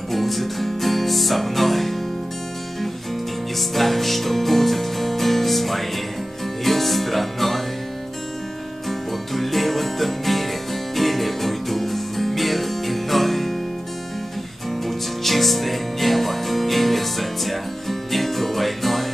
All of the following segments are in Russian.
будет со мной. И не знаю, что будет с моей страной. Буду ли в этом мире или уйду в мир иной? Будет чистое небо или затянет войной?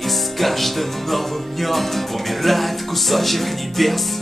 И с каждым новым днем умирает кусочек небес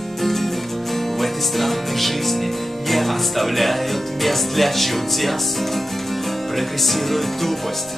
странной жизни не оставляют мест для чудес. Прогрессирует тупость,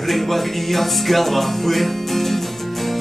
рыба гниет с головы.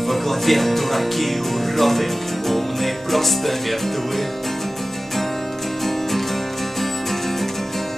Во главе дураки и уроды, умные просто мертвы.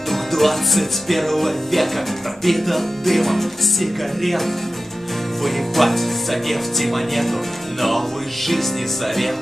Дух 21 века пропитан дымом сигарет. Воевать за нефть и монету, новой жизни завет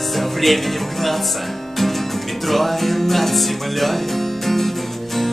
За временем гнаться в метро и над землей.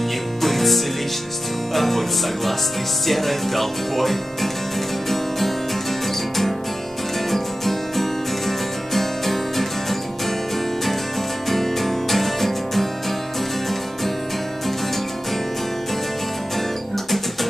Не быть личностью, а быть согласной серой толпой.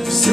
Все,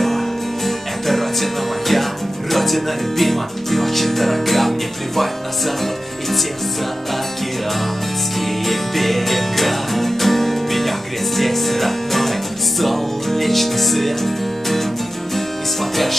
это родина моя, родина любима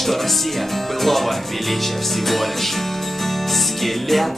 что Россия былого величия всего лишь скелет.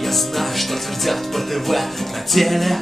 Я знаю, что твердят по ТВ на теле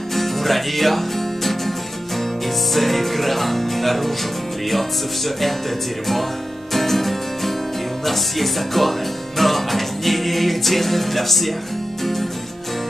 вранье Из-за экрана наружу льется все это дерьмо. И у нас есть законы, но они не едины для всех.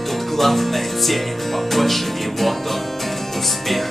Тут главное денег побольше, и вот он успех.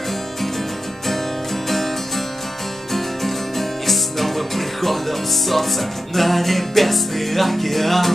И с новым приходом солнца на небесный океан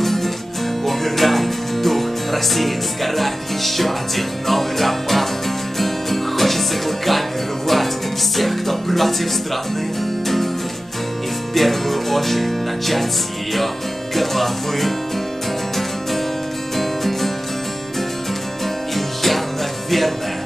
Умирает дух России, сгорает еще один новый роман против страны. И в первую очередь начать с ее головы. И я, наверное,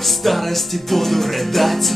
в старости буду рыдать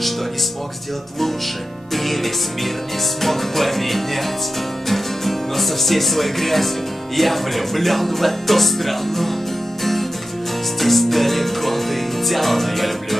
Что не смог сделать лучше И весь мир не смог поменять. Но со всей своей грязью я влюблен в эту страну. Здесь далеко до идеала, но я люблю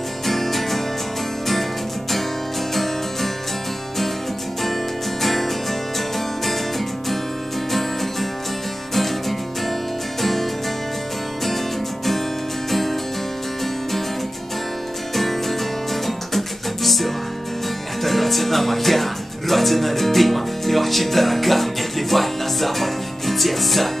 это родина моя, родина любима И очень дорога, мне плевать на запад И те заокеанские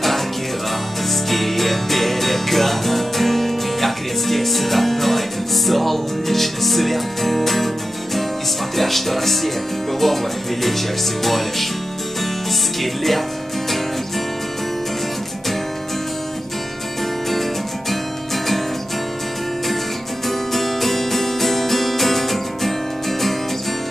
берега. Греет здесь родной солнечный свет. Несмотря что Россия былого величия всего лишь скелет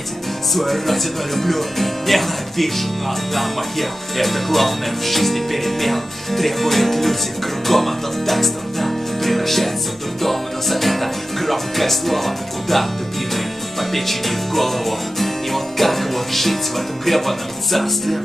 планете Свою родину люблю, ненавижу, но она моя Это главное в жизни перемен. Требует люди кругом, то так страна Превращается в дурдом, но за это громкое слово Удар дубиной по печени в голову. И вот как вот жить в этом гребаном царстве?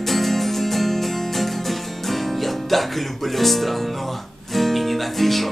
Я так люблю страну и ненавижу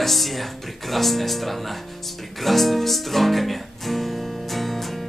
Россия прекрасная страна с прекрасными строками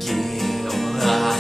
гимна.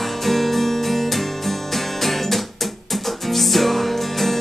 Все,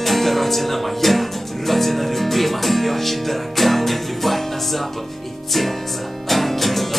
это родина моя, родина любима и очень дорога. Мне плевать на запад и те заокеанские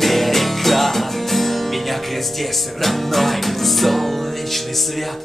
берега. Меня крест здесь родной, солнечный свет.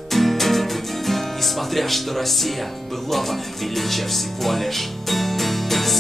Несмотря, что Россия была бы величия всего лишь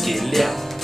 林亮